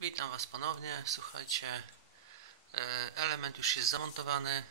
Witam Was ponownie. Słuchajcie, e, element już jest zamontowany.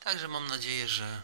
Także mam nadzieję, że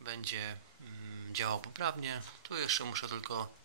będzie mm, działał poprawnie. Tu jeszcze muszę tylko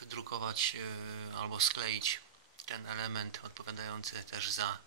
wydrukować e, albo skleić ten element odpowiadający też za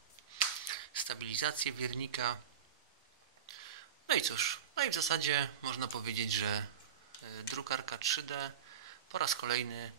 stabilizację wiernika. No i cóż, no i w zasadzie można powiedzieć, że e, drukarka 3D po raz kolejny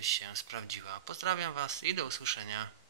się sprawdziła. Pozdrawiam Was i do usłyszenia.